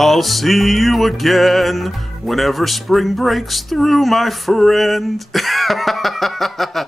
I'll see you again whenever spring breaks through, my friend.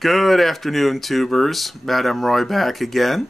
Good afternoon, tubers. Madame Roy back again.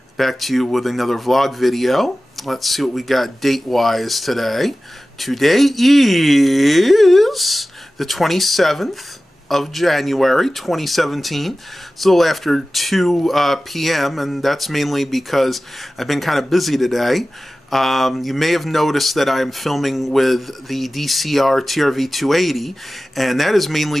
Back to you with another vlog video. Let's see what we got date-wise today. Today is the 27th of January 2017. It's a little after 2 uh, p.m. and that's mainly because I've been kind of busy today. Um, you may have noticed that I'm filming with the DCR TRV 280, and that is mainly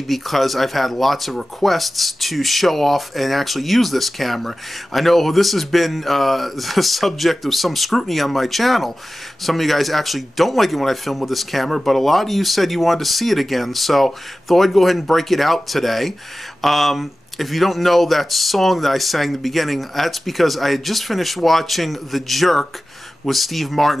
because I've had lots of requests to show off and actually use this camera. I know this has been uh, the subject of some scrutiny on my channel. Some of you guys actually don't like it when I film with this camera, but a lot of you said you wanted to see it again, so thought I'd go ahead and break it out today. Um, if you don't know that song that I sang in the beginning, that's because I had just finished watching The Jerk with Steve Martin.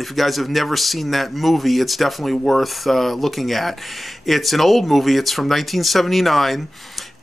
If you guys have never seen that movie, it's definitely worth uh, looking at. It's an old movie, it's from 1979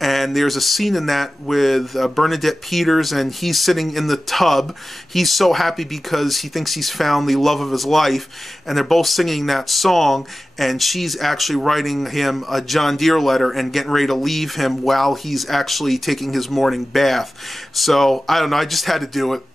and there's a scene in that with uh, Bernadette Peters, and he's sitting in the tub. He's so happy because he thinks he's found the love of his life, and they're both singing that song. And she's actually writing him a John Deere letter and getting ready to leave him while he's actually taking his morning bath. So I don't know. I just had to do it,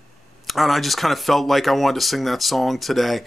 and I just kind of felt like I wanted to sing that song today.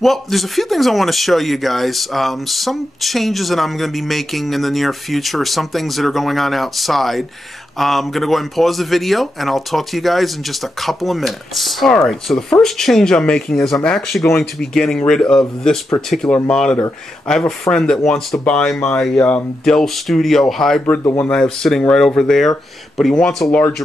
Well, there's a few things I want to show you guys. Um, some changes that I'm going to be making in the near future, some things that are going on outside. I'm going to go ahead and pause the video and I'll talk to you guys in just a couple of minutes. Alright, so the first change I'm making is I'm actually going to be getting rid of this particular monitor. I have a friend that wants to buy my um, Dell Studio Hybrid, the one that I have sitting right over there, but he wants a larger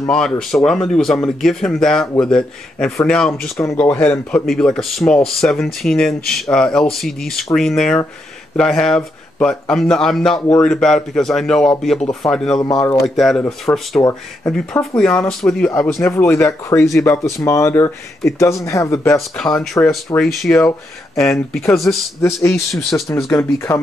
monitor. So what I'm going to do is I'm going to give him that with it, and for now I'm just going to go ahead and put maybe like a small 17 inch uh, LCD screen there that I have but I'm not, I'm not worried about it because I know I'll be able to find another monitor like that at a thrift store. And to be perfectly honest with you, I was never really that crazy about this monitor. It doesn't have the best contrast ratio, and because this this ASUS system is going to become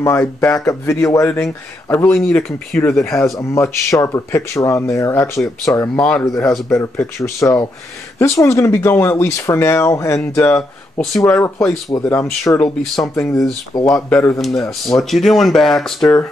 my backup video editing, I really need a computer that has a much sharper picture on there. Actually, sorry, a monitor that has a better picture. So this one's going to be going at least for now, and uh, we'll see what I replace with it. I'm sure it'll be something that is a lot better than this. What you doing? Doing, Baxter?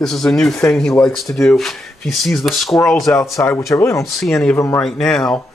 This is a new thing he likes to do. If he sees the squirrels outside, which I really don't see any of them right now,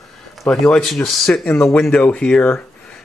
but he likes to just sit in the window here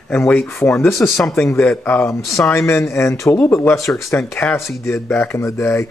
and wait for him. This is something that um, Simon and to a little bit lesser extent Cassie did back in the day.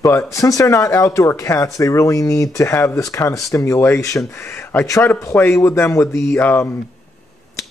But since they're not outdoor cats, they really need to have this kind of stimulation. I try to play with them with the um,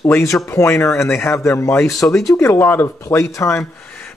laser pointer and they have their mice, so they do get a lot of playtime.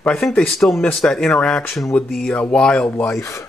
But I think they still miss that interaction with the uh, wildlife.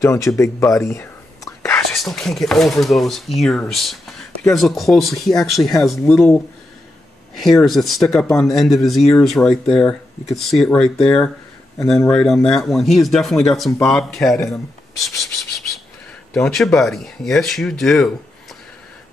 Don't you, big buddy? Gosh, I still can't get over those ears. If you guys look closely, he actually has little hairs that stick up on the end of his ears right there. You can see it right there. And then right on that one. He has definitely got some bobcat in him. Psst, psst, psst, Don't you, buddy? Yes, you do.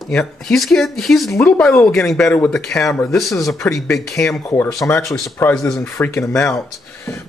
Yeah, he's get he's little by little getting better with the camera. This is a pretty big camcorder, so I'm actually surprised this isn't freaking him out.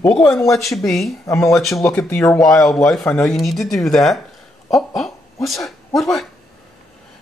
We'll go ahead and let you be. I'm gonna let you look at the, your wildlife. I know you need to do that. Oh, oh, what's that? What, what?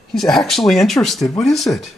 He's actually interested. What is it?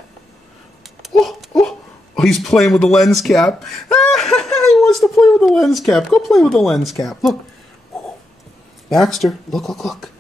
Oh, oh, oh he's playing with the lens cap. he wants to play with the lens cap. Go play with the lens cap. Look, Baxter. Look, look, look.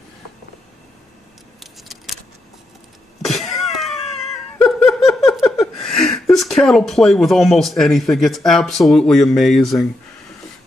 This cat will play with almost anything. It's absolutely amazing.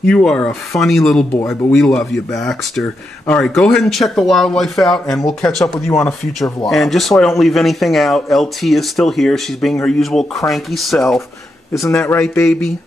You are a funny little boy, but we love you, Baxter. All right, go ahead and check the wildlife out, and we'll catch up with you on a future vlog. And just so I don't leave anything out, LT is still here. She's being her usual cranky self. Isn't that right, baby?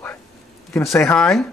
What? You gonna say hi? You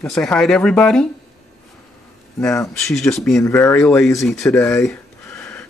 gonna say hi to everybody? No, she's just being very lazy today.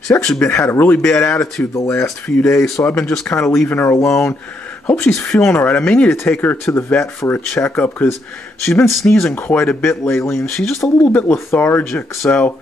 She's actually been had a really bad attitude the last few days, so I've been just kind of leaving her alone. Hope she's feeling all right. I may need to take her to the vet for a checkup because she's been sneezing quite a bit lately, and she's just a little bit lethargic. So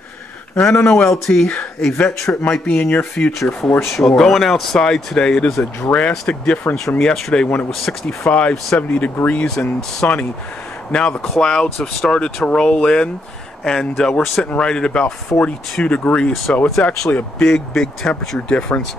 I don't know, LT. A vet trip might be in your future for sure. Well, going outside today, it is a drastic difference from yesterday when it was 65, 70 degrees and sunny. Now the clouds have started to roll in and uh, we're sitting right at about 42 degrees so it's actually a big big temperature difference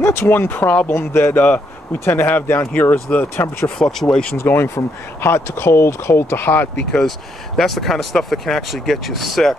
And that's one problem that uh, we tend to have down here is the temperature fluctuations going from hot to cold, cold to hot, because that's the kind of stuff that can actually get you sick.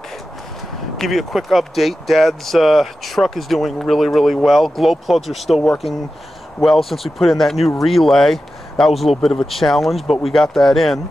Give you a quick update. Dad's uh, truck is doing really, really well. Glow plugs are still working well since we put in that new relay. That was a little bit of a challenge, but we got that in.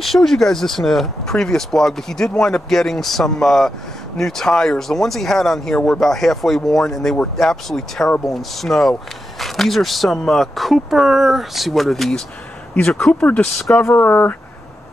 I showed you guys this in a previous blog, but he did wind up getting some uh, new tires. The ones he had on here were about halfway worn and they were absolutely terrible in snow. These are some uh, Cooper, see what are these? These are Cooper Discoverer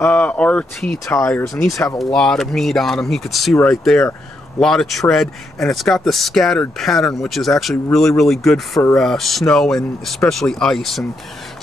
uh, RT tires and these have a lot of meat on them. You can see right there. A lot of tread and it's got the scattered pattern which is actually really really good for uh, snow and especially ice and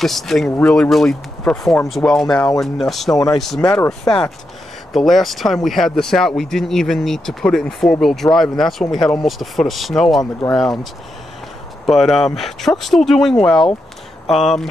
this thing really really performs well now in uh, snow and ice as a matter of fact the last time we had this out, we didn't even need to put it in four-wheel drive, and that's when we had almost a foot of snow on the ground. But um, truck's still doing well. Um,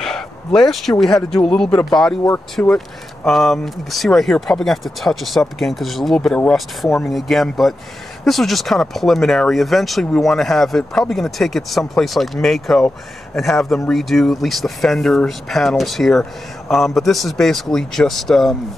last year we had to do a little bit of body work to it. Um, you can see right here, probably gonna have to touch this up again because there's a little bit of rust forming again, but this was just kind of preliminary. Eventually we want to have it, probably going to take it someplace like Maaco and have them redo at least the fenders panels here. Um, but this is basically just um,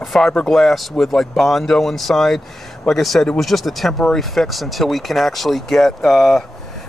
fiberglass with like Bondo inside. Like I said, it was just a temporary fix until we can actually get uh,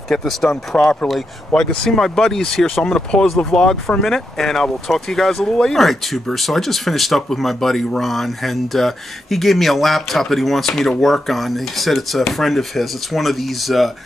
get this done properly. Well, I can see my buddies here, so I'm going to pause the vlog for a minute, and I will talk to you guys a little later. All right, tubers. So I just finished up with my buddy Ron, and uh, he gave me a laptop that he wants me to work on. He said it's a friend of his. It's one of these. Uh,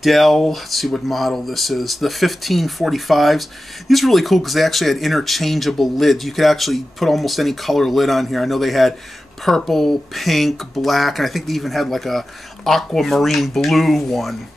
Dell, let's see what model this is, the 1545s. These are really cool because they actually had interchangeable lids. You could actually put almost any color lid on here. I know they had purple, pink, black, and I think they even had like a aquamarine blue one.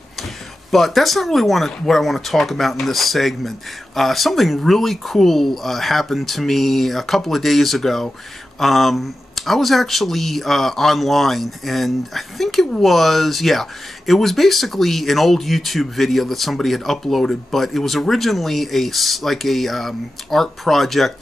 But that's not really what I want to talk about in this segment. Uh, something really cool uh, happened to me a couple of days ago. Um, I was actually uh, online, and I think it was, yeah, it was basically an old YouTube video that somebody had uploaded, but it was originally a like a um, art project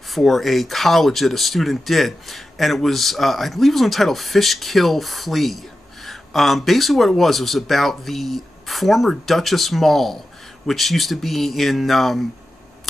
for a college that a student did, and it was, uh, I believe, it was entitled "Fishkill Flea." Um, basically, what it was it was about the former Dutchess Mall, which used to be in. Um,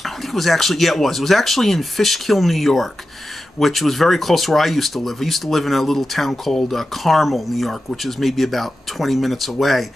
I don't think it was actually. Yeah, it was. It was actually in Fishkill, New York which was very close to where I used to live. I used to live in a little town called uh, Carmel, New York, which is maybe about 20 minutes away.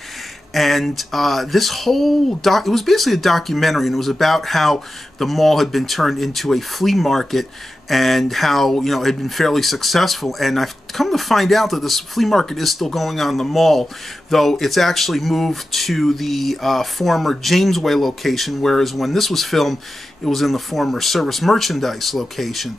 And uh, this whole doc, it was basically a documentary, and it was about how the mall had been turned into a flea market and how, you know, it had been fairly successful. And I've come to find out that this flea market is still going on in the mall, though it's actually moved to the uh, former Jamesway location, whereas when this was filmed, it was in the former Service Merchandise location.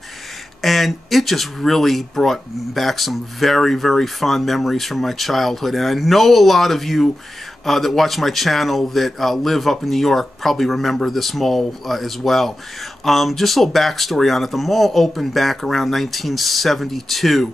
And it just really brought back some very very fond memories from my childhood. And i know a lot of you uh, that watch my channel that uh, live up in new york probably remember this mall uh, as well. Um, just a little backstory on it. The mall opened back around 1972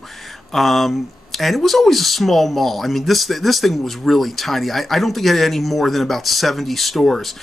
um, and it was always a small mall. I mean, this this thing was really tiny. I, I don't think it had any more than about 70 stores.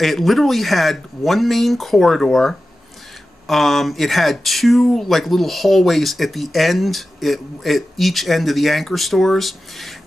It literally had one main corridor, um, it had two like little hallways at the end, it, at each end of the anchor stores,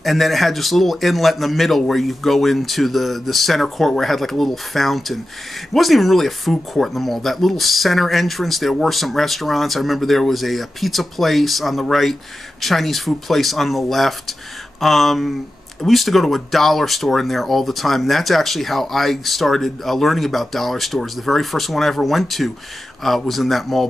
and then it had just a little inlet in the middle where you go into the the center court where it had like a little fountain. It wasn't even really a food court in the mall. That little center entrance, there were some restaurants. I remember there was a, a pizza place on the right, Chinese food place on the left. Um, we used to go to a dollar store in there all the time. And that's actually how I started uh, learning about dollar stores. The very first one I ever went to uh, was in that mall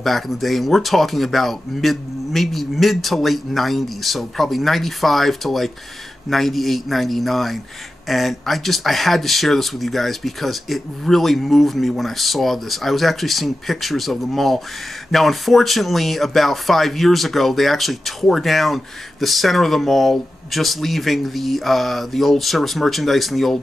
back in the day. And we're talking about mid, maybe mid to late 90s. So probably 95 to like 98, 99 and I just I had to share this with you guys because it really moved me when I saw this. I was actually seeing pictures of the mall. Now, unfortunately, about five years ago, they actually tore down the center of the mall, just leaving the uh, the old service merchandise and the old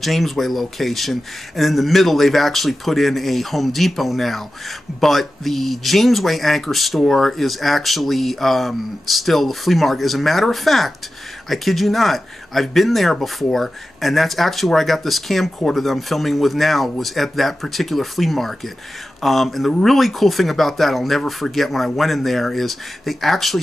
Jamesway location, and in the middle, they've actually put in a Home Depot now. But the Jamesway anchor store is actually um, still the flea market. As a matter of fact, I kid you not, I've been there before, and that's actually where I got this camcorder that I'm filming with now was at that particular flea market. Um, and the really cool thing about that, I'll never forget when I went in there, is they actually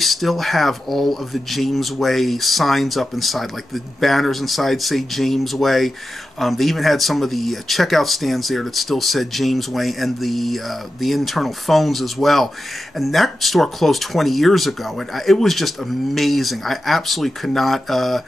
still have all of the Jamesway signs up inside, like the banners inside say Jamesway. Um, they even had some of the uh, checkout stands there that still said Jamesway, and the uh, the internal phones as well. And that store closed 20 years ago, and I, it was just amazing. I absolutely could not uh,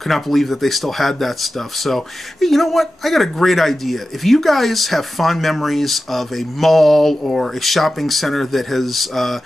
could not believe that they still had that stuff. So, hey, you know what? I got a great idea. If you guys have fond memories of a mall or a shopping center that has uh,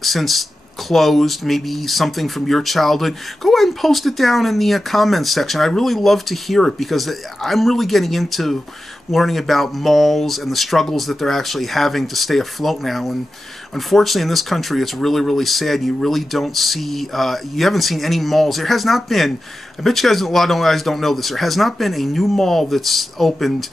since closed, maybe something from your childhood, go ahead and post it down in the uh, comments section. I really love to hear it because I'm really getting into learning about malls and the struggles that they're actually having to stay afloat now. And unfortunately, in this country, it's really, really sad. You really don't see, uh, you haven't seen any malls. There has not been, I bet you guys, a lot of guys don't know this, there has not been a new mall that's opened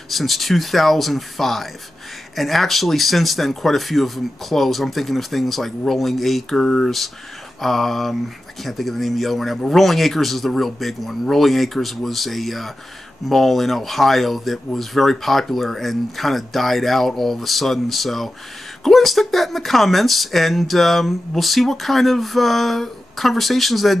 since 2005 and actually since then quite a few of them closed. I'm thinking of things like rolling acres um, i can't think of the name of the other one now but rolling acres is the real big one. Rolling acres was a uh, mall in ohio that was very popular and kind of died out all of a sudden. So go ahead and stick that in the comments and um, we'll see what kind of uh, conversations that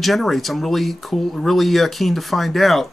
generates. I'm really cool really uh, keen to find out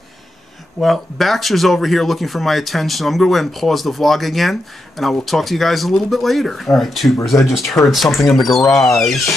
well, Baxter's over here looking for my attention. I'm going to go ahead and pause the vlog again, and I will talk to you guys a little bit later. All right, tubers, I just heard something in the garage.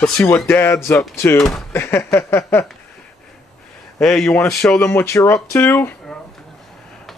Let's see what Dad's up to. hey, you want to show them what you're up to?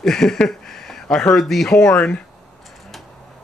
I heard the horn.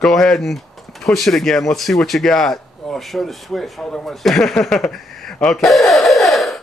Go ahead and push it again. Let's see what you got. Oh, I'll show the switch. Hold on one second. okay.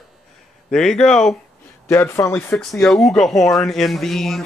There you go. Dad finally fixed the Ahooga horn in the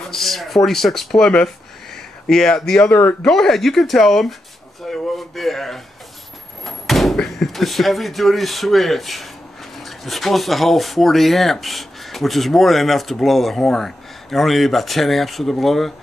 46 Plymouth. Yeah, the other. Go ahead, you can tell him. I'll tell you what there. this heavy duty switch is supposed to hold 40 amps, which is more than enough to blow the horn. You only need about 10 amps to blow it.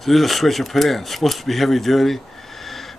So there's a switch I put in. It's supposed to be heavy duty,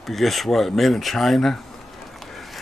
but guess what? Made in China.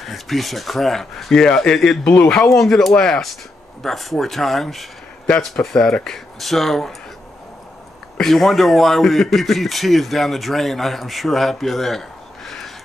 It's a piece of crap. Yeah, it, it blew. How long did it last? About four times. That's pathetic. So you wonder why we PPT is down the drain. I, am sure happy of that.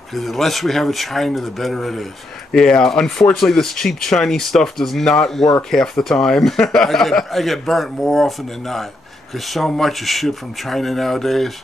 Because the less we have of China, the better it is. Yeah, unfortunately, this cheap Chinese stuff does not work half the time. I, get, I get burnt more often than not. Because so much is shipped from China nowadays,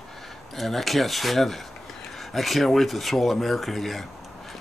and I can't stand it. I can't wait to it's all American again.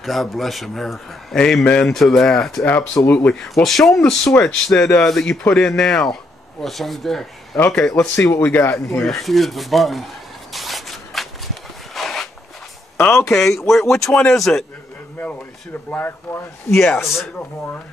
God bless America. Amen to that. Absolutely. Well, show them the switch that uh, that you put in now. What's on the deck? Okay, let's see what we got in well, here. See the button. Okay, where, which one is it? The, the metal one. You see the black one? Yes. The regular horn.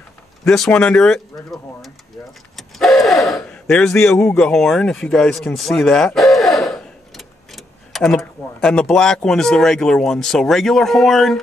This one under it? Regular horn, yeah. There's the Ahooga horn, if you guys can see that. And the and the black one is the regular one. So regular horn,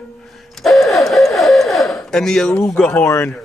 and the Ahooga horn.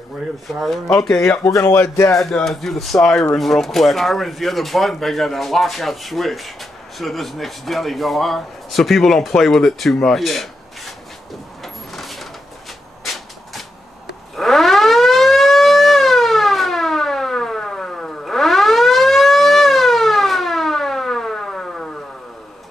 Okay, yeah, we're gonna let Dad uh, do the siren real quick. The siren is the other button. They got a lockout switch, so it doesn't accidentally go on. So people don't play with it too much. Yeah.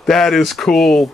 That is cool.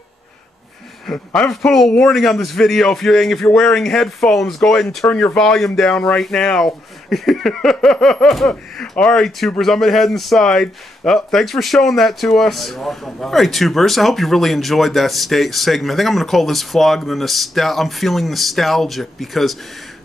I have to put a little warning on this video. If you're if you're wearing headphones, go ahead and turn your volume down right now. All right, tubers, I'm gonna head inside. Uh, thanks for showing that to us. All right, tubers, I hope you really enjoyed that segment. I think I'm gonna call this vlog the nostal. I'm feeling nostalgic because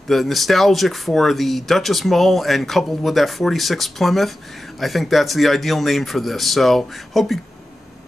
the nostalgic for the Dutchess Mall and coupled with that 46 Plymouth, I think that's the ideal name for this. So hope you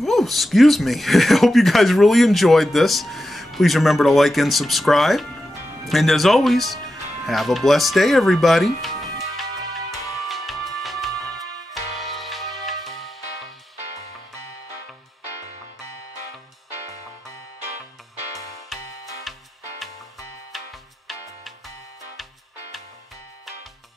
Oh, excuse me. I hope you guys really enjoyed this. Please remember to like and subscribe. And as always, have a blessed day, everybody.